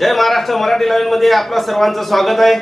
जय महाराष्ट्र मराठी लाईव्हमध्ये आपलं सर्वांचं स्वागत आहे.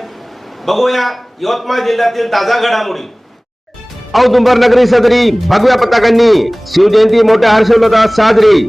बघूया यवतमाळ जिल्ह्यातील ताजा घडामोडी. औदुंबर नगरी सदरी भगव्या पताकांनी शिवजयंती मोठ्या हर्षोल्लासात साजरी.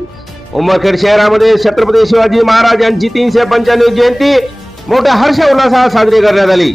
उमरखेड शहरामध्ये छत्रपती शिवाजी महाराज यांची तीनशे पंच्याण्णव जयंती मोठ्या हर्ष उल्हासात साजरी करण्यात आली.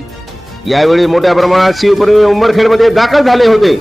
यावेळी मोठ्या प्रमाणात शिवप्रेमी उमरखेडमध्ये दाखल झाले होते.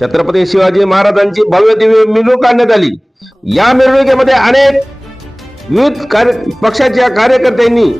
छत्रपती शिवाजी महाराजांची भव्य दिव्य मिरवणूक काढण्यात आली. या मिरवणुकीमध्ये अनेक विविध कार्य पक्षाच्या कार्यकर्त्यांनी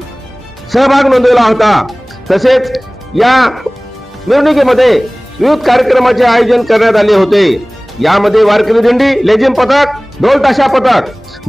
सहभाग नोंदवला होता. तसेच या मिरवणुकीमध्ये विविध कार्यक्रमाचे आयोजन करण्यात आले होते. यामध्ये वारकरी दिंडी लेझिम पथक ढोल ताशा पथक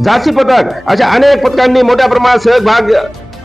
झाशी पथक अशा अनेक पथकांनी मोठ्या प्रमाणात सहभाग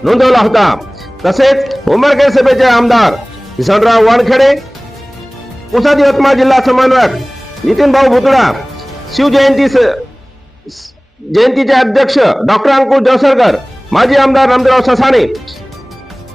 नोंदवला होता. तसेच उमरखेड सभेचे आमदार किसनराव वानखेडे उसाद यवतमाळ जिल्हा समन्वयक नितीन भाऊ भुतडा शिवजयंती स- जयंतीचे अध्यक्ष डॉक्टर अंकुश जवसरकर माजी आमदार रामदेवराव ससाणे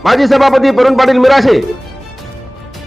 माजी सभापती परुण पाटील मिराशे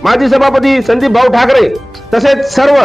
माजी सभापती संदीप भाऊ ठाकरे तसेच सर्व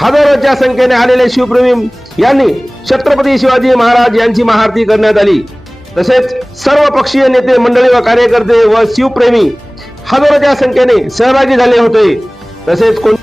हजारोच्या संख्येने आलेले शिवप्रेमी यांनी छत्रपती शिवाजी महाराज यांची महाआरती करण्यात आली. तसेच सर्व पक्षीय नेते मंडळी व कार्यकर्ते व शिवप्रेमी हजारोच्या संख्येने सहभागी झाले होते. तसेच कोण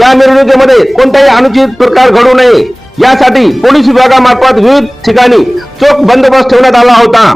या मिरवणुकीमध्ये कोणताही अनुचित प्रकार घडू नये. यासाठी पोलीस विभागामार्फत विविध ठिकाणी चोख बंदोबस्त ठेवण्यात आला होता.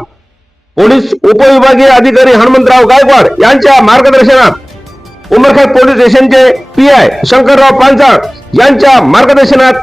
पोलीस उपविभागीय अधिकारी हनुमंतराव गायकवाड यांच्या मार्गदर्शनात उमरखेड पोलीस स्टेशनचे पी आय शंकरराव पांचाळ यांच्या मार्गदर्शनात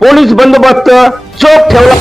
पोलीस बंदोबस्त चोख ठेवला.